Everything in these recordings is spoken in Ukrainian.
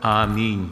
Амінь.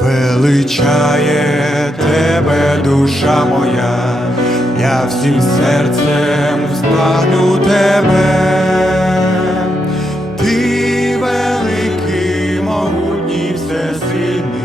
Величає тебе, душа моя, я всім серцем встану тебе. in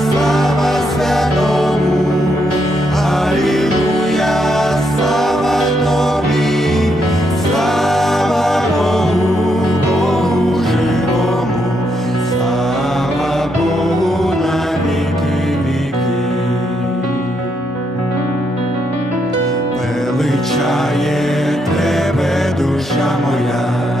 величає тебе, душа моя.